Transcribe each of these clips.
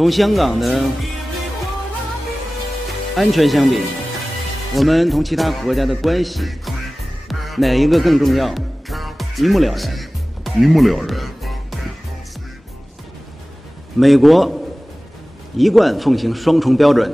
同香港的安全相比，我们同其他国家的关系哪一个更重要？一目了然。一目了然。美国一贯奉行双重标准，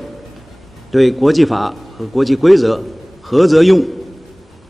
对国际法和国际规则合则用，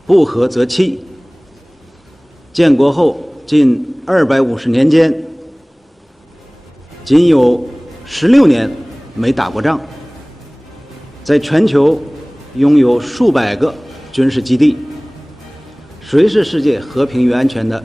不合则弃。建国后近二百五十年间，仅有十六年没打过仗，在全球拥有数百个军事基地。谁是世界和平与安全的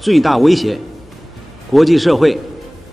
最大威胁？国际社会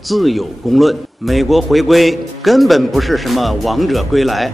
自有公论。美国回归根本不是什么王者归来，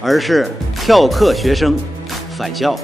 而是跳课学生返校。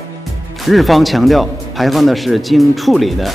日方强调排放的是经处理的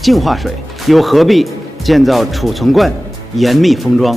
净化水，又何必建造储存罐、严密封装？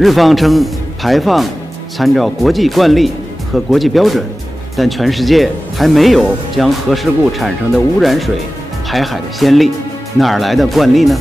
日方称排放参照国际惯例和国际标准。但全世界还没有将核事故产生的污染水排海的先例，哪儿来的惯例呢？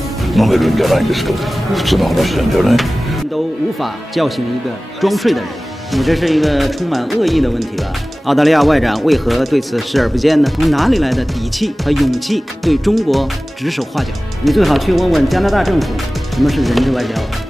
都无法叫醒一个装睡的人。你这是一个充满恶意的问题吧？澳大利亚外长为何对此视而不见呢？从哪里来的底气和勇气对中国指手画脚？你最好去问问加拿大政府，什么是人质外交？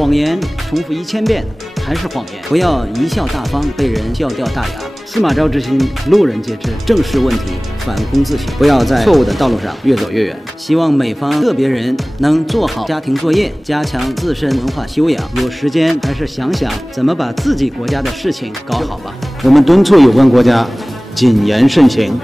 谎言重复一千遍还是谎言？不要贻笑大方，被人笑掉大牙。司马昭之心，路人皆知。正视问题，反躬自省，不要在错误的道路上越走越远。希望美方个别人能做好家庭作业，加强自身文化修养。有时间还是想想怎么把自己国家的事情搞好吧。我们敦促有关国家谨言慎行，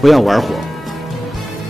不要玩火。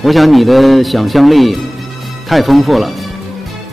我想你的想象力太丰富了，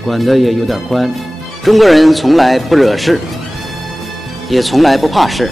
管得也有点宽。中国人从来不惹事，也从来不怕事。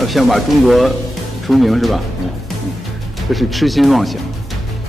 要想把中国除名是吧？嗯嗯，这是痴心妄想，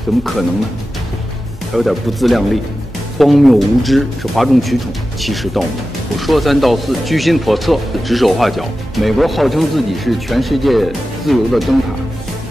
怎么可能呢？还有点不自量力，荒谬无知是哗众取宠，欺世盗名，我说三道四，居心叵测，指手画脚。美国号称自己是全世界自由的灯塔，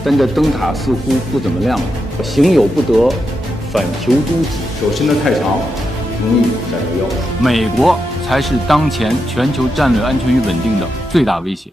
但这灯塔似乎不怎么亮。行有不得，反求诸己，手伸得太长，美国才是当前全球战略安全与稳定的最大威胁。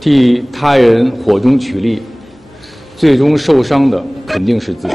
替他人火中取栗，最终受伤的肯定是自己。